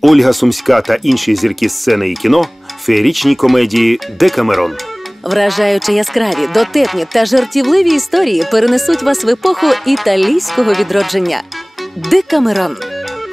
Ольга Сумська та інші зірки сцени і кіно в феєрічній комедії Декамерон. Вражаючи яскраві, дотепні та жартівливі історії перенесуть вас в епоху італійського відродження. Декамерон.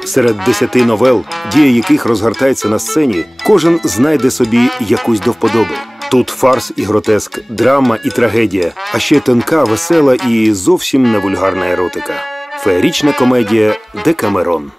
Серед десяти новел, дія яких розгортається на сцені, кожен знайде собі якусь до вподоби. Тут фарс і гротеск, драма і трагедія, а ще тонка, весела і зовсім не вульгарна еротика. Феєрічна комедія Декамерон.